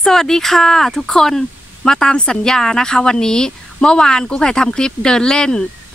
สวัสดีค่ะ ทุกคนมาตามสัญญานะคะ วันนี้เมื่อวานกูไข่ทำคลิปเดินเล่น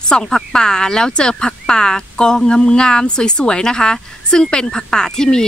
ส่องผักป่าแล้วเจอผักป่ากองงามๆสวยๆนะคะ ซึ่งเป็นผักป่าที่มี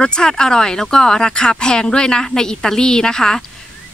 รสชาติอร่อย แล้วก็ราคาแพงด้วยนะในอิตาลีนะคะ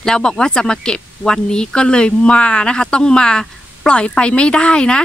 แล้วบอกว่าจะมาเก็บวันนี้ก็เลยมานะคะ ต้องมาปล่อยไปไม่ได้นะ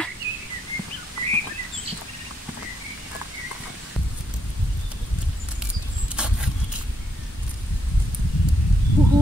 โอ้โห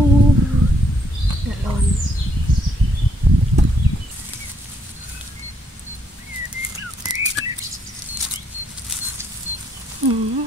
เดือดร้อนอืม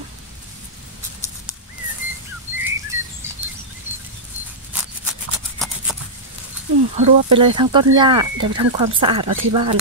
อบไปเลยทั้งต้นหญ้า เดี๋ยวไปทำความสะอาดเอาที่บ้าน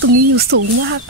ตรงนี้อยู่สูงมาก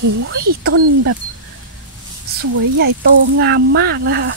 โอ้ย ต้นแบบสวยใหญ่โตงามมากนะคะ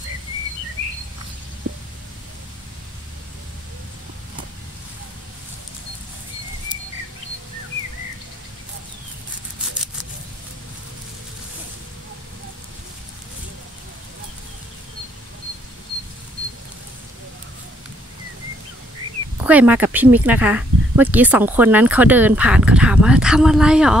ก็เคยมากับพี่มิกนะคะ เมื่อกี้สองคนนั้นเขาเดินผ่านเขาถามว่าทำอะไรหรอ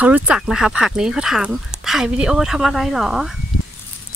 เขารู้จักนะคะ ผักนี้เขาถามถ่ายวิดีโอทำอะไรหรอ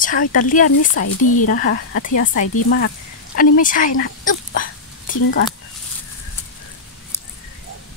ชาวอิตาเลียนนิสัยดีนะคะ อัธยาศัยดีมาก อันนี้ไม่ใช่นะอึ๊บทิ้งก่อน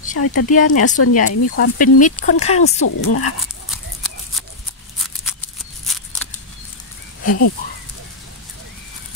ชาวอิตาเลียนเนี่ยส่วนใหญ่มีความเป็นมิตรค่อนข้างสูงนะคะโอ้โห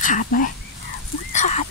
ขาดไหมอุ๊ยขาด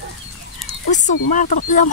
อุ้ยสูงมากต้องเอื้อม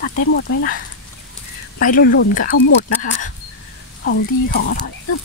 ตัดได้หมดไหมนะ ไปหล่นๆก็เอาหมดนะคะ ของดีของอร่อยอึ๊บ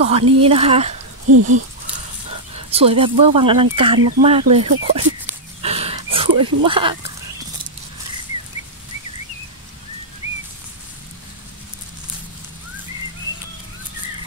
ก่อนนี้นะคะสวยแบบเบอร์วังอลังการมาก ๆ เลยทุกคน สวยมาก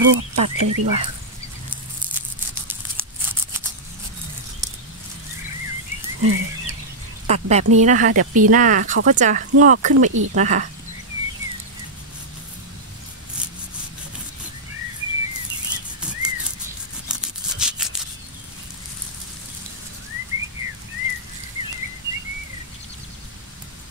รวบตัดเลยดีกว่านี่ตัดแบบนี้นะคะ เดี๋ยวปีหน้าเขาก็จะงอกขึ้นมาอีกนะคะ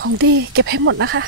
ของดีเก็บให้หมดนะคะ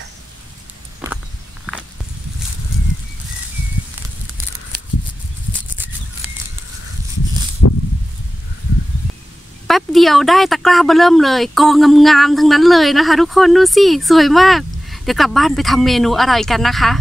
ป๊บเดียวได้ตะกร้าเบอเริ่มเลยกองงามๆทั้งนั้นเลยนะคะ ทุกคนดูสิสวยมาก เดี๋ยวกลับบ้านไปทำเมนูอร่อยกันนะคะ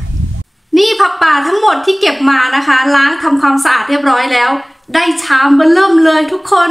นี่ผักป่าทั้งหมดที่เก็บมานะคะ ล้างทำความสะอาดเรียบร้อยแล้ว ได้ชามเบอเริ่มเลยทุกคน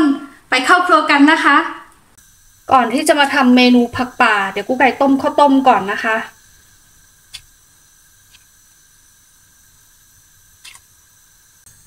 ไปเข้าครัวกันนะคะ ก่อนที่จะมาทำเมนูผักป่า เดี๋ยวกูไก่ต้มข้าวต้มก่อนนะคะ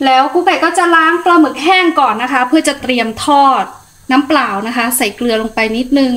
แล้วกูไก่ก็จะล้างปลาหมึกแห้งก่อนนะคะ เพื่อจะเตรียมทอด น้ำเปล่านะคะ ใส่เกลือลงไปนิดนึง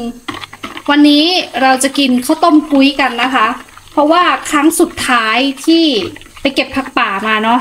วันนี้เราจะกินข้าวต้มกุ้ยกันนะคะ เพราะว่าครั้งสุดท้ายที่ไปเก็บผักป่ามาเนาะ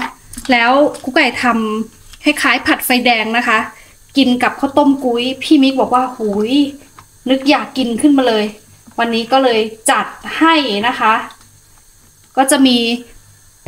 แล้วกูไก่ทำคล้ายๆผัดไฟแดงนะคะ กินกับข้าวต้มกุ้ย พี่มิกบอกว่าหูยนึกอยากกินขึ้นมาเลย วันนี้ก็เลยจัดให้นะคะ ก็จะมี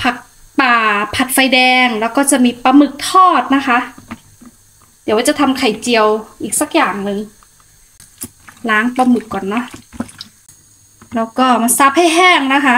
ผักป่าผัดไฟแดงแล้วก็จะมีปลาหมึกทอดนะคะ ดี๋ยวว่าจะทำไข่เจียวอีกสักอย่างหนึ่งล้างปลาหมึกก่อนเนาะแล้วก็มาซับให้แห้งนะคะ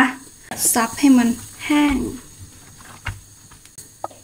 ซับให้มันแห้ง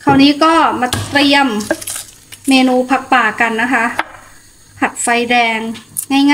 คราวนี้ก็มาเตรียมเมนูผักป่ากันนะคะ ผัดไฟแดง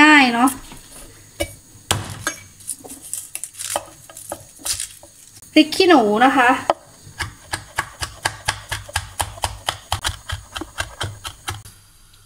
ง่ายๆเนาะพริกขี้หนูนะคะ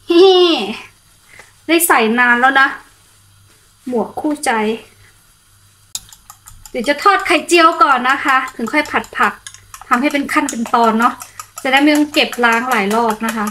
เฮ้ ได้ใส่นานแล้วนะ หมวกคู่ใจ เดี๋ยวจะทอดไข่เจียวก่อนนะคะ ถึงค่อยผัดผักทำให้เป็นขั้นเป็นตอนเนาะจะได้ไม่ต้องเก็บล้างหลายรอบนะคะ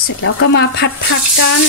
เสร็จแล้วก็มาผัดผักกัน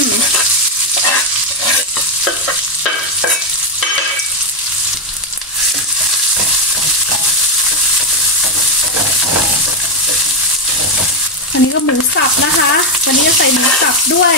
นี้ก็หมูสับนะคะ วันนี้จะใส่หมูสับด้วย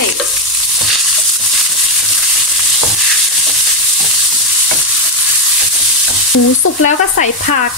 หมูสุกแล้วก็ใส่ผัก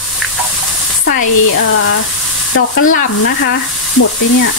ใส่ดอกกระหล่ำนะคะ หมดไปเนี่ย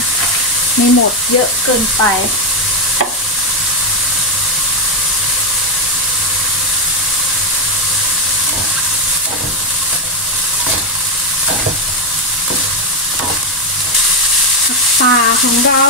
ไม่หมดเยอะเกินไป ผักป่า ของเรา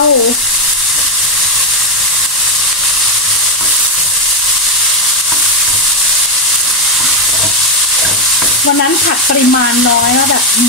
วันนั้นผัดปริมาณน้อยแล้วแบบอื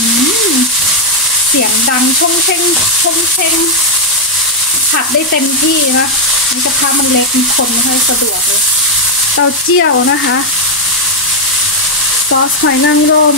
มเสียงดังช่องเช่งช่องเช่งผัดได้เต็มที่นะนี่กระทะมันเล็กมันคนไม่ค่อยสะดวกเลยเต้าเจี้ยวนะคะ ซอสหอยนางรม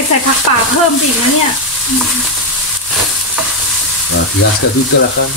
ใส่ใส่ผักป่าเพิ่มดีนะเนี่ย Ma ti casca tutta la carne?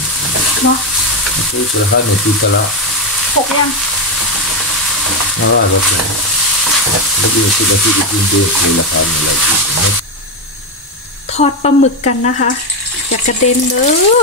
เนาะ Tutta la carne è tutta là. หกยัง Ma vai, va bene. Dopo che si battiti punto nella carne la giusta, no? ทอดปลาหมึกกันนะคะ อย่ากกระเด็นเด้อ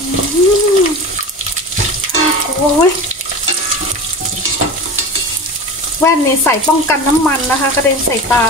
อืมน่ากลัวเว้ยแว่นเนี่ยใส่ป้องกันน้ำมันนะคะ กระเด็นใส่ตา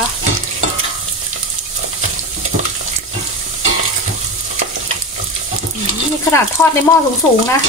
อืมนี่ขนาดทอดในหม้อสูงๆนะ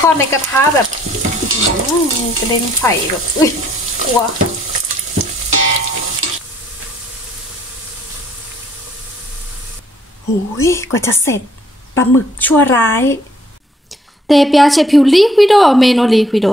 ทอดในกระทะแบบอืมกระเด็นใส่แบบ อุ้ยกลัวหูยกว่าจะเสร็จปลาหมึกชั่วร้าย Te piace più liquido o meno liquido?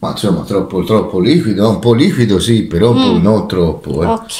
Ma insomma, troppo, troppo liquido, un po' liquido sì, però un po' non troppo. Eh. โอเค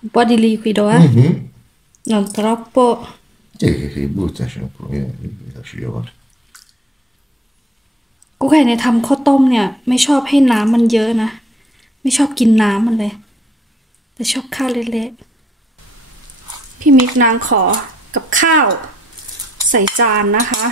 Un po' di liquido, eh? Mhm. Non troppo. Sì, che si butta, c'è un po' di liquido, ci vuole. กูไข่ในยทำข้าวต้มเนี่ย ไม่ชอบให้น้ำมันเยอะนะ ไม่ชอบกินน้ำมันเลย แต่ชอบข้าวเละๆพี่มิกนางขอกับข้าว ใส่จานนะคะ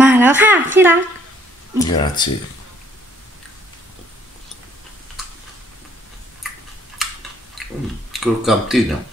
มาแล้วค่ะที่รัก Grazie. Mm, Croccantina.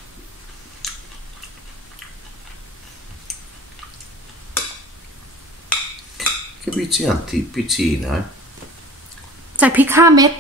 Che pizzicanti, pizzina, eh? ใส่พ ริกห้าเม็ด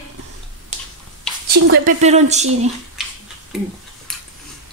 ชิงเกวเปเปโรนชีนี่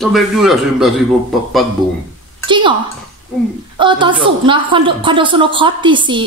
La verdura sembra tipo pappabon. จริงเหรอ เออ ตอนสุกนะ quando quando sono cotti sì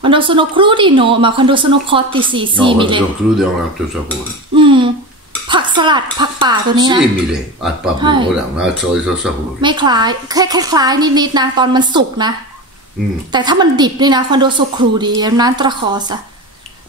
quando sono crudi no ma quando sono cotti sì No, simile quando sono crude ha un altro sapore. อืม ผักสลัดผักป่าตัวนี้นะ Simile al Ah. pappone, ha un altro solito sapore. ไม่คล้าย แค่แค่คล้ายนิดๆนะ ตอนมันสุกนะ Mm. แต่ถ้ามันดิบนี่นะ quando so crudi น้ำตะคอสอะ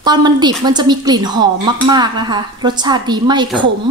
ตอนมันดิบมันจะมีกลิ่นหอมมาก ๆนะคะ รสชาติดีไม่ขม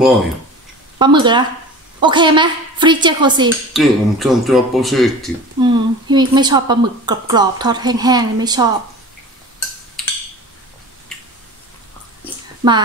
Buoni. ปลาหมึกอะนะโอเคไหมฟริเจโคซี Sì, non sono troppo secchi. อืมพี่มิกไม่ชอบปลาหมึกกรอบๆทอดแห้งๆนี่ไม่ชอบ มา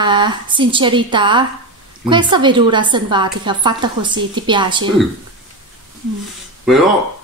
sincerità questa verdura selvatica fatta così ti piace? Sì. Però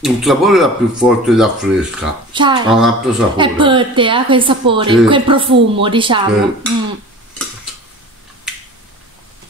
Il sapore la più forte da fresca cioè, ha un altro sapore è per te eh, quel sapore sì. quel profumo diciamo sì. mm.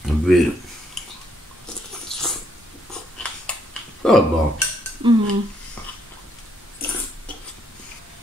è vero però è buono mm.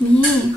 Mm.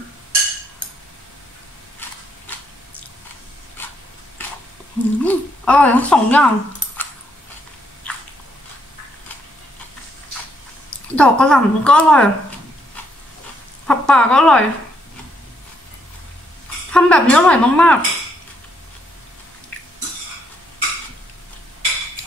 Mm. Oh, 哎，好亮！ ดอกกระหล่ำก็อร่อย ผักป่าก็อร่อยทำแบบนี้อร่อยมาก ๆ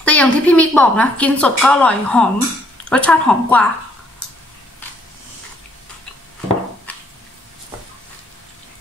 แต่อย่างที่พี่มิกบอกนะ กินสดก็อร่อยหอม รสชาติหอมกว่า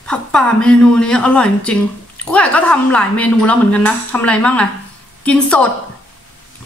ผักป่าเมนูนี้อร่อยจริงๆกูไก่ก็ทำหลายเมนูแล้วเหมือนกันนะทำอะไรบ้างอะกินสด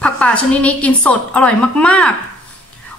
ผักป่าชนิดนี้กินสดอร่อยมาก ๆ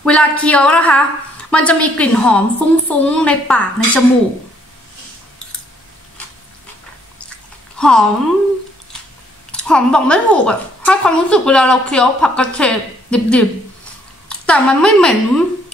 เวลาเคี้ยวนะคะ มันจะมีกลิ่นหอมฟุ้งๆในปากในจมูก หอม หอมบอกไม่ถูกอะให้ความรู้สึกเวลาเราเคี้ยวผักกระเฉดดิบๆ แต่มันไม่เหม็น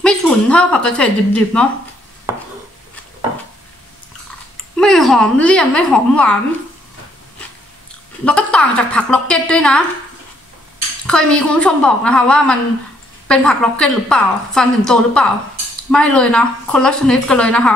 ไม่ฉุนเท่าผักกระเฉดดิบๆเนาะไม่หอมเลี่ยนไม่หอมหวาน แล้วก็ต่างจากผักล็อกเก็ตด้วยนะ เคยมีคุณผู้ชมบอกนะคะ ว่ามัน เป็นผัก rocket หรือเปล่า ฟันถึงโตหรือเปล่า ไม่เลยนะ คนละชนิดกันเลยนะคะ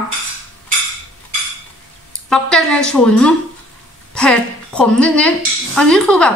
rocket เนี่ยฉุน เผ็ด ขมนิดๆ อันนี้คือแบบ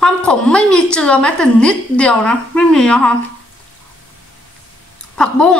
ความขมไม่มีเจือแม้แต่นิดเดียวนะ ไม่มีนะคะ ผักบุ้ง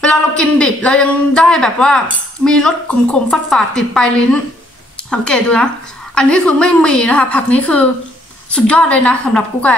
เวลาเรากินดิบเรายังได้แบบว่า มีรสขมๆฝาดๆติดปลายลิ้น สังเกตดูนะ อันนี้คือไม่มีนะคะ ผักนี้คือสุดยอดเลยนะสำหรับกุ๊กไก่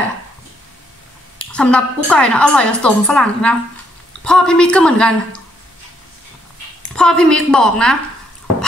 สำหรับกุ๊กไก่นะอร่อยกว่าสมฝรั่งนะพ่อพี่มิกก็เหมือนกัน พ่อพี่มิกบอกนะ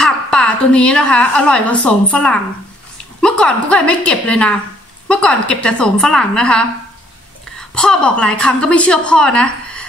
ผักป่าตัวนี้นะคะ อร่อยกว่าสมฝรั่ง เมื่อก่อนกุ๊กไก่ไม่เก็บเลยนะ เมื่อก่อนเก็บแต่สมฝรั่งนะคะ พ่อบอกหลายครั้งก็ไม่เชื่อพ่อนะ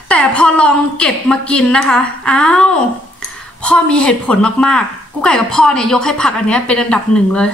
แต่พอลองเก็บมากินนะคะอ้าวพ่อมีเหตุผลมากๆกุ๊กไก่กับพ่อเนี่ยยกให้ผักอันนี้เป็นอันดับหนึ่งเลย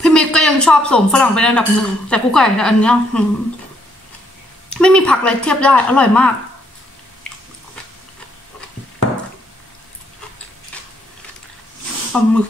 พี่มิกก็ ยังชอบสมฝรั่งเป็นอันดับหนึ่งแต่กุ๊กไก่เนี่ยอันเนี้ยไม่มีผักอะไรเทียบได้ อร่อยมาก ปลาหมึก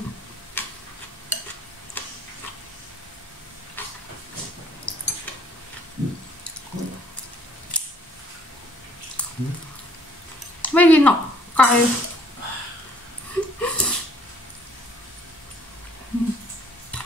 ไม่กินหรอกไก่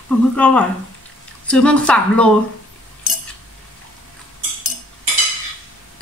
ปลาหมึกก็อร่อย ซื้อมันสามโล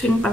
ทิ้งไป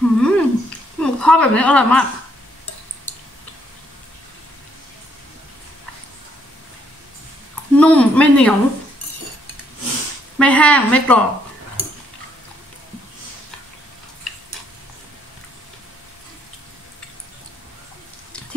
หืม หมูทอดแบบนี้อร่อยมากนุ่มไม่เหนียว ไม่แห้ง ไม่กรอบ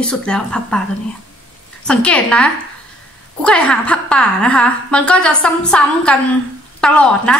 ที่สุดแล้วผักป่าตัวนี้ สังเกตนะ กูไก่หาผักป่านะคะ มันก็จะซ้ำๆกันตลอดนะ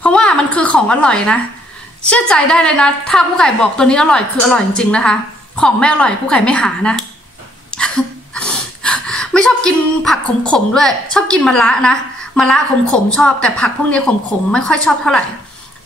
เพราะว่ามันคือของอร่อยนะ เชื่อใจได้เลยนะ ถ้ากูไก่บอกตัวนี้อร่อยคืออร่อยจริงๆนะคะ ของไม่อร่อยกูไก่ไม่หานะ ไม่ชอบกินผักขมๆด้วย ชอบกินมะระนะมะระขมๆชอบ แต่ผักพวกนี้ขมๆไม่ค่อยชอบเท่าไหร่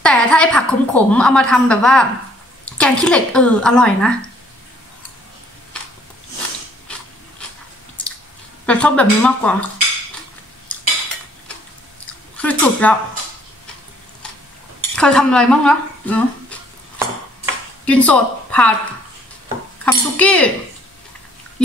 แต่ถ้าไอ้ผักขมๆเอามาทำแบบว่า แกงขี้เหล็กเอออร่อยนะ แต่ชอบแบบนี้มากกว่าคือสุดแล้วเคยทำอะไรบ้างนะเนอะกินสดผัดทำซุกี้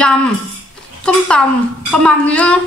ยำต้มตำประมาณนี้นะ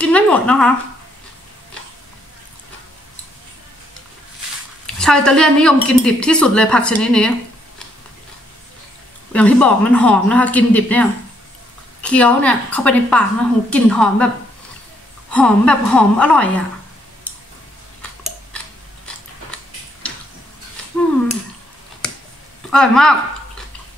กินได้หมดนะคะ ชาวอิตาเลียนนิยมกินดิบที่สุดเลยผักชนิดนี้ อย่างที่บอกมันหอมนะคะ กินดิบเนี่ย เคี้ยวเนี่ย เข้าไปในปากนะโหกลิ่นหอมแบบ หอมแบบหอมอร่อยอะ่ะอืมอร่อยมาก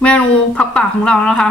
เมนูผักป่าของเรานะคะ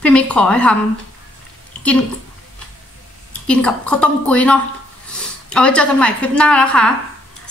พี่มิกขอให้ทำกิน กินกับข้าวต้มกุ้ยเนาะเอาไว้เจอกันใหม่คลิปหน้านะคะ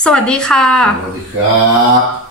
สวัสดีค่ะ สวัสดีครับ